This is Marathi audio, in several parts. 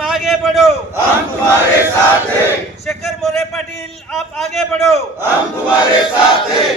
तुम आगे बढ़ो हम तुम्हारे साथ हैं। शेखर मोरे पाटील आप आगे बढ़ो हम तुम्हारे साथ हैं।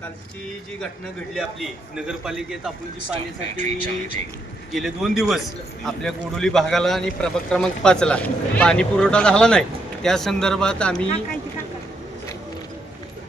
कालची जी घटना घडली आपली नगरपालिकेत आपण जी पाण्यासाठी गेले दोन दिवस आपल्या गोडोली भागाला आणि प्रभाग क्रमांक पाचला पाणी पुरवठा झाला नाही. त्या संदर्भात आम्ही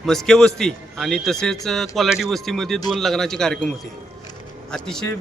मस्के वस्ती आणि तसेच क्वालिटी वस्तीमध्ये दोन लग्नाचे कार्यक्रम होते. अतिशय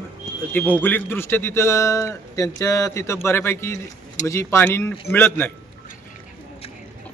ते भौगोलिकदृष्ट्या तिथं त्यांच्या तिथं बऱ्यापैकी म्हणजे पाणी मिळत नाही.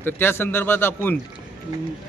तर त्या संदर्भात आपण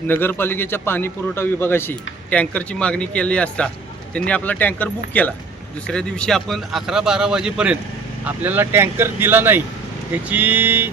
नगरपालिकेच्या पाणी पुरवठा विभागाशी टँकरची मागणी केली असता त्यांनी आपला टँकर बुक केला. दुसऱ्या दिवशी आपण अकरा बारा वाजेपर्यंत आपल्याला टँकर दिला नाही याची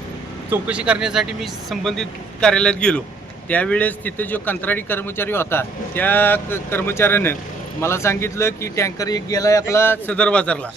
चौकशी करण्यासाठी मी संबंधित कार्यालयात गेलो. त्यावेळेस तिथे जो कंत्राटी कर्मचारी होता त्या क कर्मचाऱ्यानं मला सांगितलं की टँकर एक गेला आहे आपला सदर बाजारला.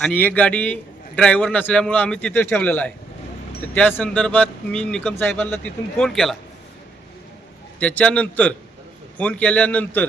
आणि एक गाडी ड्रायव्हर नसल्यामुळं आम्ही तिथेच ठेवलेला आहे. तर त्या संदर्भात मी निकम साहेबांना तिथून फोन केला. त्याच्यानंतर फोन केल्यानंतर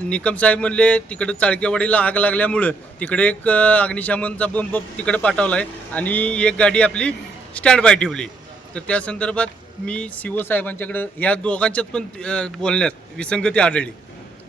निकम साहेब म्हणले तिकडं चाळकेवाडीला आग लागल्यामुळं तिकडे एक अग्निशामनचा बंब तिकडे पाठवला आहे आणि एक गाडी आपली स्टँड बाय ठेवली. तर त्या संदर्भात मी सी ओ साहेबांच्याकडं ह्या दोघांच्यात पण बोलण्यात विसंगती आढळली.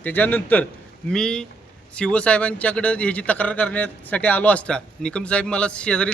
त्याच्यानंतर मी शिवसाहेबांच्याकडं ह्याची तक्रार करण्यासाठी आलो असता निकम साहेब मला शेजारी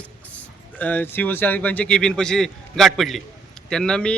शिवसाहेबांच्या केबिनपाशी गाठ पडली. त्यांना मी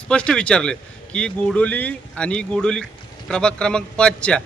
स्पष्ट विचारलं की गोडोली आणि गोडोली प्रभाग क्रमांक पाचच्या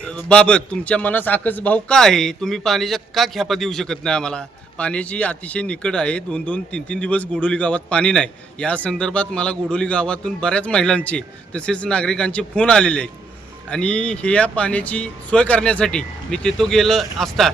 बाबत तुमच्या मनात आकच भाव का आहे? तुम्ही पाण्याच्या का खेपा देऊ शकत नाही आम्हाला? पाण्याची अतिशय निकड आहे. दोन दोन तीन तीन दिवस गोडोली गावात पाणी नाही. या संदर्भात मला गोडोली गावातून बऱ्याच महिलांचे तसेच नागरिकांचे फोन आलेले आहेत. आणि हे या पाण्याची सोय करण्यासाठी मी तिथं गेलं असता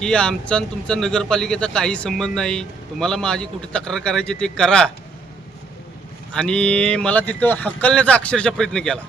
की आमचा आणि तुमचा नगरपालिकेचा काही संबंध नाही. तुम्हाला माझी कुठे तक्रार करायची ते करा. आणि मला तिथं हक्कलण्याचा अक्षरशः प्रयत्न केला.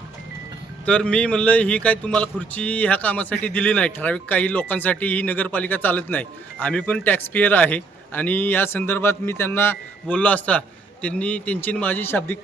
तर मी म्हणलं ही काय तुम्हाला खुर्ची ह्या कामासाठी दिली नाही. ठराविक काही लोकांसाठी ही नगरपालिका चालत नाही. आम्ही पण टॅक्स आहे. आणि या संदर्भात मी त्यांना बोललो असता त्यांनी त्यांची माझी शाब्दिक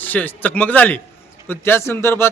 श चकमक झाली. पण त्या संदर्भात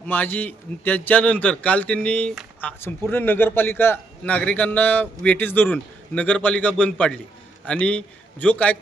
माझी त्याच्यानंतर काल त्यांनी संपूर्ण नगरपालिका नागरिकांना वेटीस धरून नगरपालिका बंद पाडली. आणि जो काय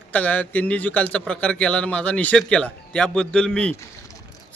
त्यांनी जो कालचा प्रकार केला आणि माझा निषेध केला त्याबद्दल मी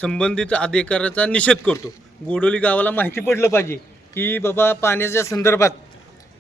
संबंधित अधिकाऱ्याचा निषेध करतो. गोडोली गावाला माहिती पडलं पाहिजे की बाबा पाण्याच्या संदर्भात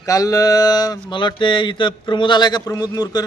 काल मला वाटतं इथं प्रमोद आलाय का? प्रमोद मोरकर.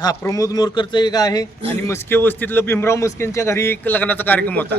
हा प्रमोद मोरकरचं एक आहे आणि मस्के वस्तीतलं भीमराव मस्केंच्या घरी एक लग्नाचा कार्यक्रम होता.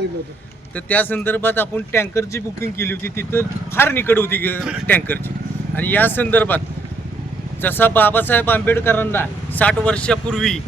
तर त्या संदर्भात आपण टँकरची बुकिंग केली होती. तिथं फार निकड होती ग- टँकरची. आणि या संदर्भात जसा बाबासाहेब आंबेडकरांना साठ वर्षापूर्वी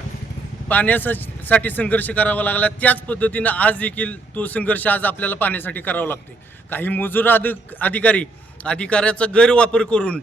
पाण्यासाठी संघर्ष करावा लागला. त्याच पद्धतीनं आज देखील तो संघर्ष आज आपल्याला पाण्यासाठी करावा लागतो काही मजूर अधिक अधिकारी अधिकाऱ्याचा गैरवापर करून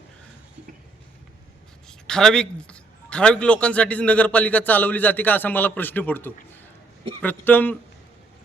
ठराविक ठराविक लोकांसाठीच नगरपालिका चालवली जाते का असा मला प्रश्न पडतो. प्रथम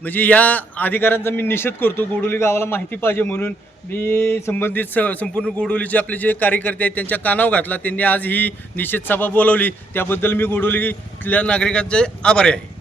म्हणजे या अधिकाऱ्यांचा मी निषेध करतो. गोडोली गावाला माहिती पाहिजे म्हणून मी संबंधित स संपूर्ण गोडोलीचे आपले जे कार्यकर्ते आहेत त्यांच्या कानावर घातला. त्यांनी आज ही निषेध सभा बोलावली. त्याबद्दल मी गोडोलीतल्या नागरिकांचे आभारी आहे.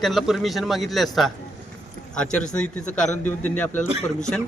त्यांना परमिशन मागितले असता आचारसंहितेचं कारण देऊन त्यांनी आपल्याला परमिशन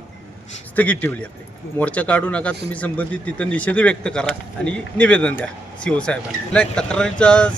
स्थगित ठेवली आपली. मोर्चा काढू नका तुम्ही संबंधित तिथं निषेध व्यक्त करा आणि निवेदन द्या सी ओ साहेबांना नाही, तक्रारीचा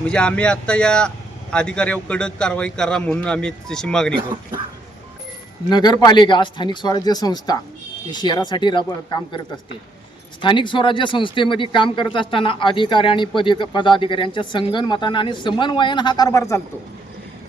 म्हणजे आम्ही आत्ता या अधिकाऱ्यावर कडक कारवाई करा म्हणून आम्ही तशी मागणी करतो. नगरपालिका स्थानिक स्वराज्य संस्था ही शहरासाठी राब काम करत असते. स्थानिक स्वराज्य संस्थेमध्ये काम करत असताना अधिकारी आणि पदी पदाधिकाऱ्यांच्या संगनमतानं आणि समन्वयन हा कारभार चालतो.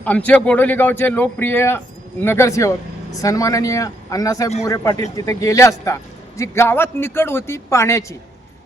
आमचे गोडोली गावचे लोकप्रिय नगरसेवक सन्माननीय अण्णासाहेब मोरे पाटील तिथे गेले असता जी गावात निकड होती पाण्याची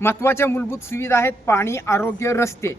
महत्त्वाच्या मूलभूत सुविधा आहेत पाणी आरोग्य रस्ते.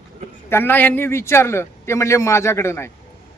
त्यांना यांनी विचारलं ते म्हणले माझ्याकडं नाही.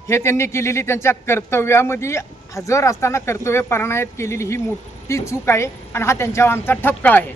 हे त्यांनी केलेली त्यांच्या कर्तव्यामध्ये हजर असताना कर्तव्य पारायणात केलेली ही मोठी चूक आहे आणि हा त्यांच्यावर आमचा ठपका आहे.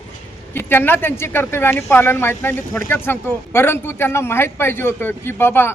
की त्यांना त्यांचे कर्तव्य आणि पालन माहीत नाही मी थोडक्यात सांगतो. परंतु त्यांना माहीत पाहिजे होतं की बाबा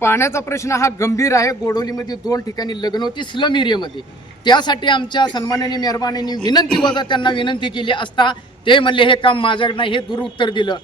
पाण्याचा प्रश्न हा गंभीर आहे. गोडोलीमध्ये दोन ठिकाणी लग्न होती स्लम एरियामध्ये. त्यासाठी आमच्या सन्मानाने मेहरबानीने विनंती वजा त्यांना विनंती केली असता ते म्हणले हे काम माझ्याकडनं हे दुरुत्तर दिलं.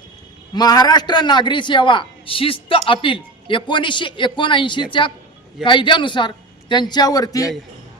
महाराष्ट्र नागरी सेवा शिस्त अपील एकोणीसशे एकोणऐंशीच्या कायद्यानुसार त्यांच्यावरती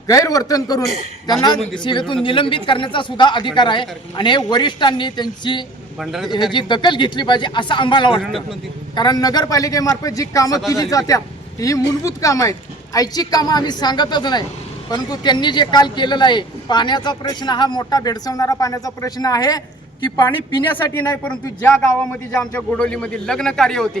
गैरवर्तन करून त्यांना सेवेतून निलंबित करण्याचा सुद्धा अधिकार आहे. आणि हे वरिष्ठांनी त्यांची ह्याची दखल घेतली पाहिजे असं आम्हाला वाटतं. कारण नगरपालिकेमार्फत जी कामं केली जातात ही मूलभूत कामं आहेत. ऐच्छिक कामं आम्ही सांगतच नाही. परंतु त्यांनी जे काल केलेलं आहे पाण्याचा प्रश्न हा मोठा भेडसावणारा पाण्याचा प्रश्न आहे की पाणी पिण्यासाठी नाही परंतु ज्या गावामध्ये ज्या आमच्या गोडोलीमध्ये लग्न कार्य होते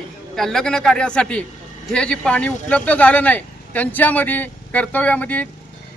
त्या लग्न कार्यासाठी जे जे पाणी उपलब्ध झालं नाही त्यांच्यामध्ये कर्तव्यामध्ये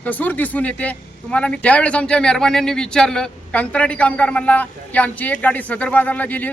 कसूर दिसून येते. तुम्हाला मी त्यावेळेस आमच्या मेहरबान्यांनी विचारलं कंत्राटी कामगार म्हणला की आमची एक गाडी सदर बाजारला गेली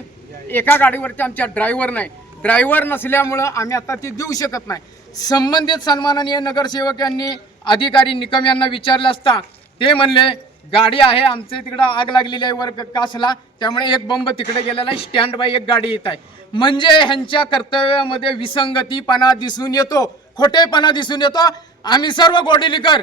एका गाडीवरती आमच्या ड्रायव्हर नाही. ड्रायव्हर नसल्यामुळं आम्ही आता ती देऊ शकत नाही. संबंधित सन्माननीय नगरसेवक यांनी अधिकारी निकम यांना विचारलं असता ते म्हणले गाडी आहे आमच्या तिकडं आग लागलेली आहे वर कासला त्यामुळे एक बंब तिकडे गेलेला आहे स्टँड बाय एक गाडी येत आहे. म्हणजे ह्यांच्या कर्तव्यामध्ये विसंगतीपणा दिसून येतो खोटेपणा दिसून येतो. आम्ही सर्व गोडेलीकर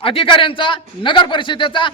अधिकाऱ्यांचा नगर परिषदेचा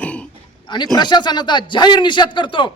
आणि प्रशासनाचा जाहीर निषेध करतो.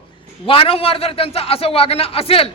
वारंवार जर त्यांचं असं वागणं असेल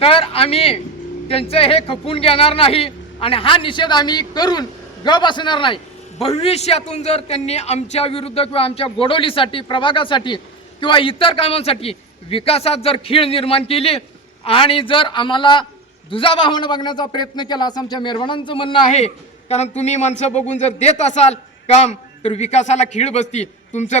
तर आम्ही त्यांचं हे खपून घेणार नाही आणि हा निषेध आम्ही करून ग बसणार नाही. भविष्यातून जर त्यांनी आमच्या विरुद्ध किंवा आमच्या गोडोलीसाठी प्रभागासाठी किंवा इतर कामांसाठी विकासात जर खीळ निर्माण केली आणि जर आम्हाला दुजाभावानं बघण्याचा प्रयत्न केला असं आमच्या मेरवणांचं म्हणणं आहे कारण तुम्ही माणसं बघून जर देत असाल काम तर विकासाला खीळ बसती. तुमचं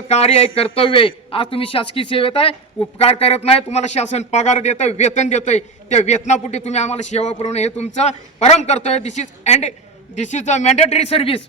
कार्य आहे कर्तव्य आहे. आज तुम्ही शासकीय सेवेत आहे उपकार करत नाही तुम्हाला शासन पगार देतं आहे वेतन देतंय. आहे त्या वेतनापुटी तुम्ही आम्हाला सेवा पुरवणं हे तुमचं परम कर्तव्य this is and this is a mandatory service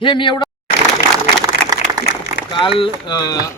हे मी एवढं काल अ,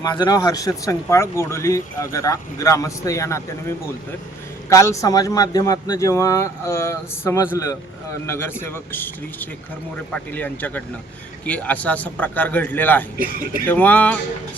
माझं नाव हर्षद संगपाळ गोडोली ग्रा ग्रामस्थ या नात्याने मी बोलतो आहे काल समाज माध्यमातनं जेव्हा समजलं नगरसेवक श्री शेखर मोरे पाटील यांच्याकडनं की असा असा प्रकार घडलेला आहे तेव्हा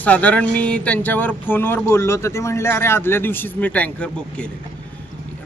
साधारण मी त्यांच्यावर फोनवर बोललो तर ते म्हणले अरे आदल्या दिवशीच मी टँकर बुक केले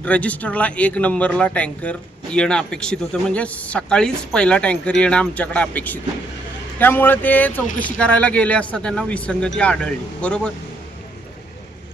रजिस्टरला एक नंबरला टँकर येणं अपेक्षित होतं म्हणजे सकाळीच पहिला टँकर येणं आमच्याकडं अपेक्षित होतं. त्यामुळे ते चौकशी करायला गेले असता त्यांना विसंगती आढळली. बरोबर?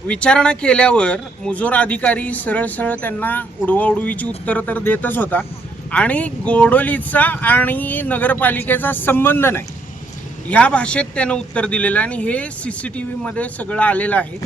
विचारणा केल्यावर मुजोर अधिकारी सरळ सरळ त्यांना उडवाउडवीची उत्तरं तर देतच होता. आणि गोडोलीचा आणि नगरपालिकेचा संबंध नाही. ह्या भाषेत त्यानं उत्तर दिलेलं आहे आणि हे सी सी टी व्हीमध्ये सगळं आलेलं आहे.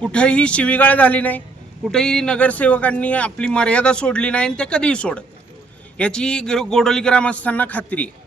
कुठेही शिवीगाळ झाली नाही. कुठेही नगरसेवकांनी आपली मर्यादा सोडली नाही आणि ते कधीही सोडत. याची गोडोली ग्रामस्थांना खात्री आहे.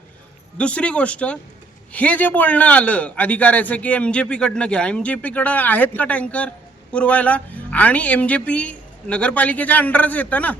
दुसरी गोष्ट हे जे बोलणं आलं अधिकाऱ्याचं की एम जे पीकडनं घ्या. एम जे पीकडं आहेत का टँकर पुरवायला? आणि एम जे पी नगरपालिकेच्या अंडरच येतं ना.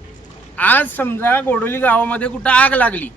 आज समजा गोडोली गावामध्ये कुठं आग लागली.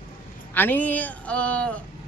आणि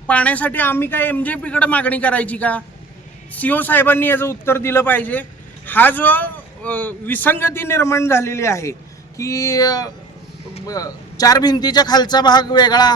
पाण्यासाठी आम्ही काय एम जे पीकडं मागणी करायची का? सी ओ साहेबांनी याचं उत्तर दिलं पाहिजे. हा जो विसंगती निर्माण झालेली आहे की ब- चार भिंतीच्या खालचा भाग वेगळा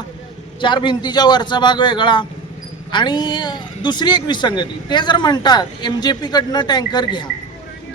चार भिंतीच्या वरचा भाग वेगळा आणि दुसरी एक विसंगती ते जर म्हणतात एम जे पीकडनं टँकर घ्या.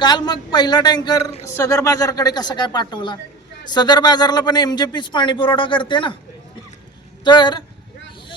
काल मग पहिला टँकर सदर बाजारकडे कसा काय पाठवला? सदर बाजारला पण एम जे पीच पाणी पुरवठा करते ना. तर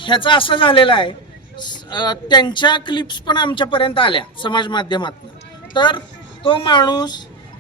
ह्याचं असं झालेलं आहे स- त्यांच्या क्लिप्स पण आमच्यापर्यंत आल्या समाज माध्यमातनं. तर तो माणूस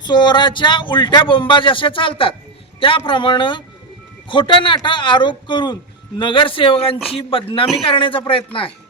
चोराच्या उलट्या बोंबा जसे चालतात त्याप्रमाणे खोटं नाटं आरोप करून नगरसेवकांची बदनामी करण्याचा प्रयत्न आहे.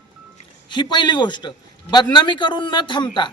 ही पहिली गोष्ट. बदनामी करून न थांबता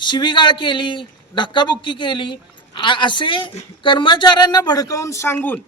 शिवीगाळ केली धक्काबुक्की केली असे कर्मचाऱ्यांना भडकवून सांगून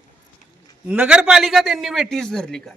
नगरपालिका त्यांनी वेटीस धरली का?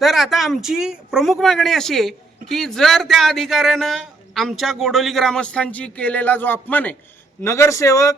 तर आता आमची प्रमुख मागणी अशी आहे की जर त्या अधिकाऱ्यानं आमच्या गोडोली ग्रामस्थांची केलेला जो अपमान आहे नगरसेवक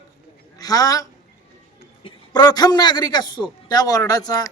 हा प्रथम नागरिक असतो त्या वॉर्डाचा.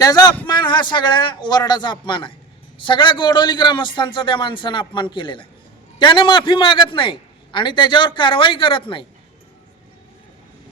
त्याचा अपमान हा सगळ्या वॉर्डाचा अपमान आहे. सगळ्या गोडोली ग्रामस्थांचा त्या माणसानं अपमान केलेला आहे. त्याने माफी मागत नाही आणि त्याच्यावर कारवाई करत नाही.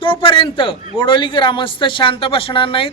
तोपर्यंत गोडोली ग्रामस्थ शांत बसणार नाहीत.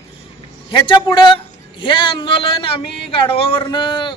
ह्याच्या पुढं हे आंदोलन आम्ही गाढवावरनं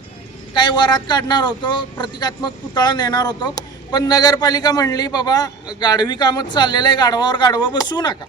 काही वरात काढणार होतो प्रतिकात्मक पुतळा नेणार होतो. पण नगरपालिका म्हणली बाबा गाढवी कामच चाललेलं आहे गाढवावर गाढवं बसवू नका.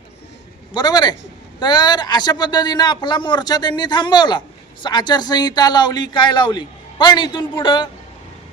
बरोबर आहे. तर अशा पद्धतीनं आपला मोर्चा त्यांनी थांबवला. आचारसंहिता लावली काय लावली? पण इथून पुढं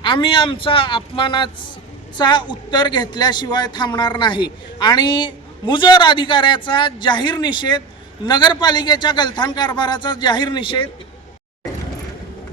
आम्ही आमचा अपमानाचा उत्तर घेतल्याशिवाय थांबणार नाही. आणि मुजोर अधिकाऱ्याचा जाहीर निषेध नगरपालिकेच्या गलथान कारभाराचा जाहीर निषेध.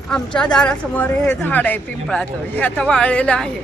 आमच्या दारासमोर हे झाड आहे पिंपळाचं. हे आता वाळलेलं आहे.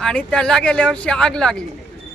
आणि त्याला गेल्या वर्षी आग लागली.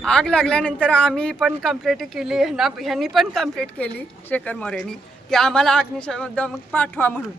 आग लागल्यानंतर आम्ही पण कंप्लेंट केली ह्यांना ह्यांनी पण कंप्लेंट केली शेखर मोरेनी. की आम्हाला अग्निशमन पाठवा म्हणून.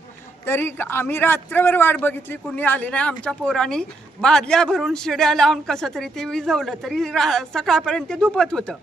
तरी आम्ही रात्रभर वाट बघितली कुणी आली नाही. आमच्या पोरांनी बादल्या भरून शिड्या लावून कसं तरी ते विझवलं तरी रा सकाळपर्यंत ते दुपत होतं.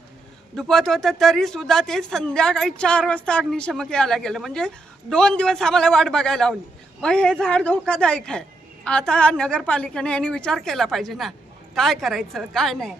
दुपत होतं तरी सुद्धा ते संध्याकाळी चार वाजता अग्निशमक यायला गेलं. म्हणजे दोन दिवस आम्हाला वाट बघायला लावली. मग हे झाड धोकादायक आहे. आता नगरपालिकेने यांनी विचार केला पाहिजे ना. काय करायचं काय नाही.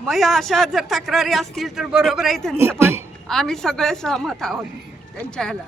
मग या अशा जर तक्रारी असतील तर बरोबर आहे त्यांचं पण. आम्ही सगळे सहमत आहोत त्यांच्या ह्याला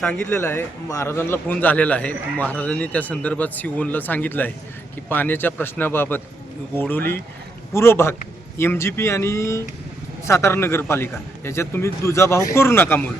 सांगितलेलं आहे महाराजांना फोन झालेला आहे. महाराजांनी त्या संदर्भात सिओनला सांगितलं आहे की पाण्याच्या प्रश्नाबाबत गोडोली पूर्व भाग एम जी पी आणि सातारा नगरपालिका याच्यात तुम्ही दुजाभाव करू नका म्हणून.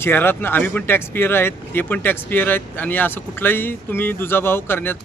शहरातनं आम्ही पण टॅक्स पेयर आहेत ते पण टॅक्स पेयर आहेत आणि असं कुठलाही तुम्ही दुजाभाव करण्यात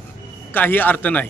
काही अर्थ नाही.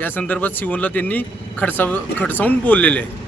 या संदर्भात सिओनला त्यांनी खडसाव खडसावून बोललेले आहे.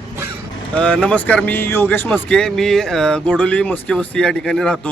नमस्कार मी योगेश मस्के मी गोडोली मस्के वस्ती या ठिकाणी राहतो.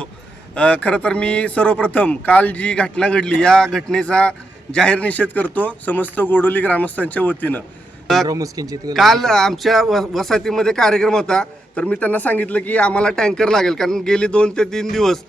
खरं तर मी सर्वप्रथम काल जी घटना घडली या घटनेचा जाहीर निषेध करतो समस्त गोडोली ग्रामस्थांच्या वतीनं. काल आमच्या वसाहतीमध्ये कार्यक्रम होता. तर मी त्यांना सांगितलं की आम्हाला टँकर लागेल कारण गेली दोन ते तीन दिवस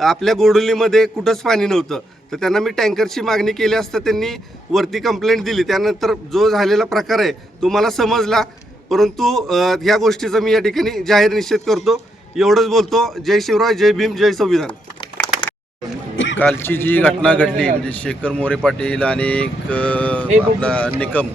आपल्या गोडोलीमध्ये कुठंच पाणी नव्हतं. तर त्यांना मी टँकरची मागणी केली असता त्यांनी वरती कंप्लेंट दिली. त्यानंतर जो झालेला प्रकार आहे तो मला समजला. परंतु ह्या गोष्टीचा मी या ठिकाणी जाहीर निषेध करतो. एवढंच बोलतो. जय शिवराय जय भीम जय संविधान. कालची जी घटना घडली म्हणजे शेखर मोरे पाटील आणि एक आपला निकम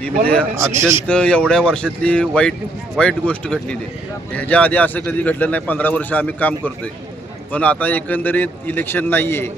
ही म्हणजे अत्यंत एवढ्या वर्षातली वाईट वाईट गोष्ट घडलेली आहे. ह्याच्या आधी असं कधी घडलं नाही पंधरा वर्ष आम्ही काम करतोय. पण आता एकंदरीत इलेक्शन नाही आहे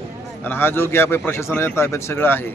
आणि हा जो गॅप आहे प्रशासनाच्या ताब्यात सगळं आहे.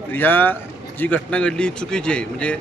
तर ह्या जी घटना घडली चुकीची आहे. म्हणजे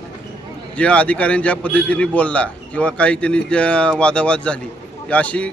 ज्या अधिकाऱ्यांनी ज्या पद्धतीने बोलला किंवा काही त्यांनी ज्या वादावाद झाली अशी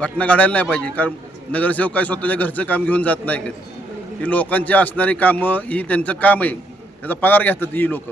घटना घडायला नाही पाहिजे. कारण नगरसेवक काही स्वतःच्या घरचं काम घेऊन जात नाही कधी. ही लोकांची असणारी कामं ही त्यांचं काम आहे. त्याचा पगार घेतात ही लोक.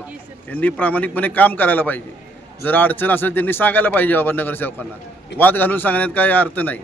यांनी प्रामाणिकपणे काम करायला पाहिजे. जर अडचण असेल त्यांनी सांगायला पाहिजे बाबा नगरसेवकांना. वाद घालून सांगण्यात काही अर्थ नाही.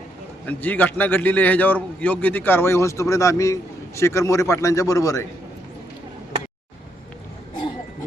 आणि जी घटना घडलेली आहे ह्याच्यावर योग्य ती कारवाई होतोपर्यंत आम्ही शेखर मोरे पाटलांच्या बरोबर आहे.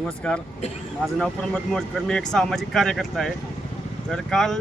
नमस्कार. माझं नाव प्रमोद मोरकर मी एक सामाजिक कार्यकर्ता आहे. तर काल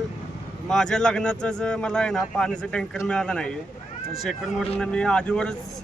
माझ्या लग्नाचं जर मला आहे ना पाण्याचं टँकर मिळाला नाही. तर शेखर मोरेंना मी आधीवरच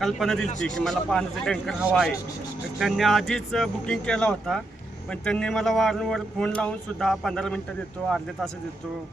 कल्पना दिली होती की मला पाण्याचं टँकर हवा आहे. तर त्यांनी आधीच बुकिंग केला होता. पण त्यांनी मला वारंवार फोन लावूनसुद्धा पंधरा मिनटं देतो अर्ध्या तासात देतो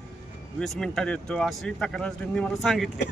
वीस मिनटात देतो अशी तक्रार त्यांनी मला सांगितली.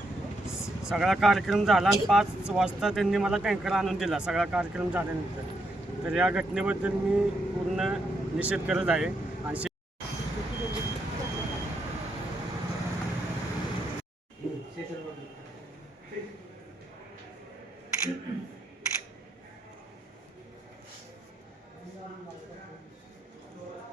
सगळा कार्यक्रम झाला आणि पाच वाजता त्यांनी मला टँकर आणून दिला. सगळा कार्यक्रम झाल्यानंतर. तर या घटनेबद्दल मी पूर्ण निषेध करत आहे.